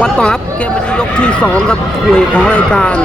วันต่อครับเกมวันนี้ยกที่ 2 ครับคุยของรายการ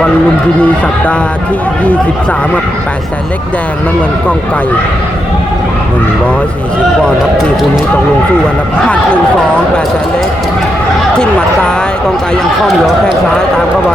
วันลุมพินีสัปดาห์ที่ 23ครับ8แสนเล็กแดงน้ำเงินก้องไก่140ปอนด์ครับที่คู่นี้ตกลงสู้กันครับหมัด1 2 8แสนเล็กทิ่มหมัดซ้ายกองไก่ยังคล่อมอยู่แข้งซ้ายตามเข้าไป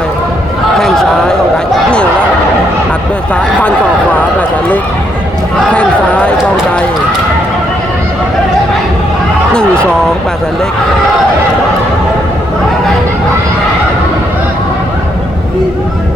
แข้งซ้ายกองไก่เหนียวแล้วอัดด้วยซ้ายฟันต่อขวา8แสนเล็กแข้งซ้ายกองไก่หนึ่งสองแปดแสนเล็ก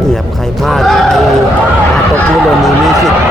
เหยียบใครพลาดใครอาตกมือโดนนี้มีสิทธิ์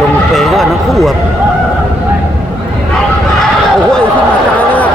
ลงเปก็ทั้งคู่ครับโอ้โหขึ้นมาจานเลยครับ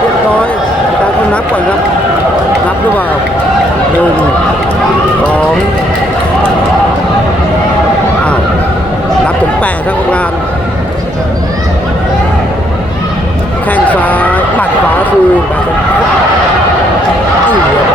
เรียบร้อยอาจารย์ต้องนับก่อนครับ นับหรือเปล่าหนึ่งสองอ้าวนับถึงแปดทั้งงาน แข้งซ้ายปัดขวาคืนแบบนี้อื้อ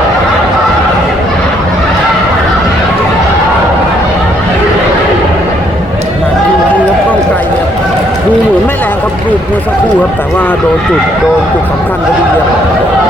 ดูเหมือนไม่แรงครับรูปเมื่อสักครู่ครับ แต่ว่าโดนจุดโดนจุดสำคัญพอดีครับ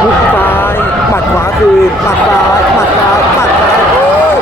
ลุกซ้ายปัดขวาคืนปัดซ้ายปัดซ้ายปัดซ้ายโอ้ย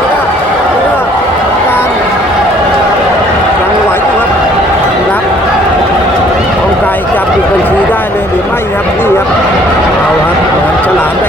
นี่ก็นี่ก็การยังไหวอยู่ครับนับ องไก่จับปิดบัญชีได้เลยหรือไม่ครับนี่ครับเอาครับเหมือนฉลามไ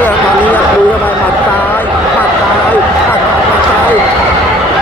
ด้กินข้าวเลือดตอนนี้ครัดูเข้าไปหมัดซ้ายหมัดซ้ายหมัดหมัดซ้าย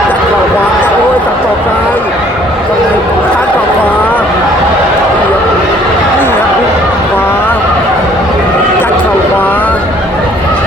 ยัดข่าขวาโอ้ยตัดต่อกซ้ายทำไมการตอขวานี่ครับนี่ครับขวายัดเข่าขวา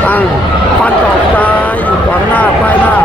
ตั้งฟันต่อกซ้ายขวางหน้าป้ายหน้า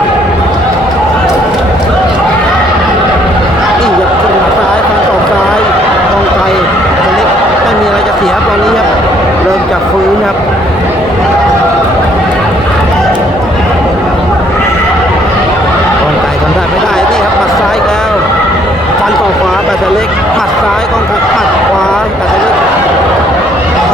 นี่ครับขึ้นมาซ้ายฟันต่อกซ้ายกองไกลตัวเล็กไม่มีอะไรจะเสียตอนนี้ครับเริ่มจะฟื้นครับ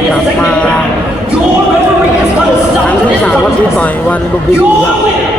seconds in the second round, your referee has got to ครั้ stop งที่ this สามวันที่ต่อย contest. วันลุมพินีครับ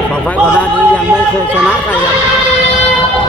สองไฟล์ก่อนหน้านี้ยังไม่เคยชนะใครครับ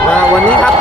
แต่วันนี้ครับ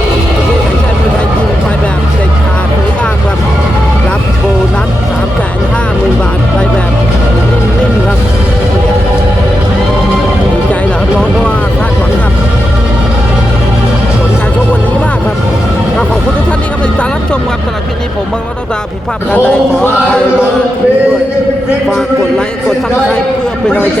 สำหรับคลิปนี้ผมบางรัตตาผิดพลาดประการใดขออภัยมาด้วยฝากกดไลค์กดซับสไครต์เพื่อเป็นกำลังใจ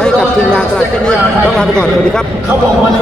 ให้กับทีมงานสำหรับคลิปนี้ต้องลาไปก่อนสวัสดีครับ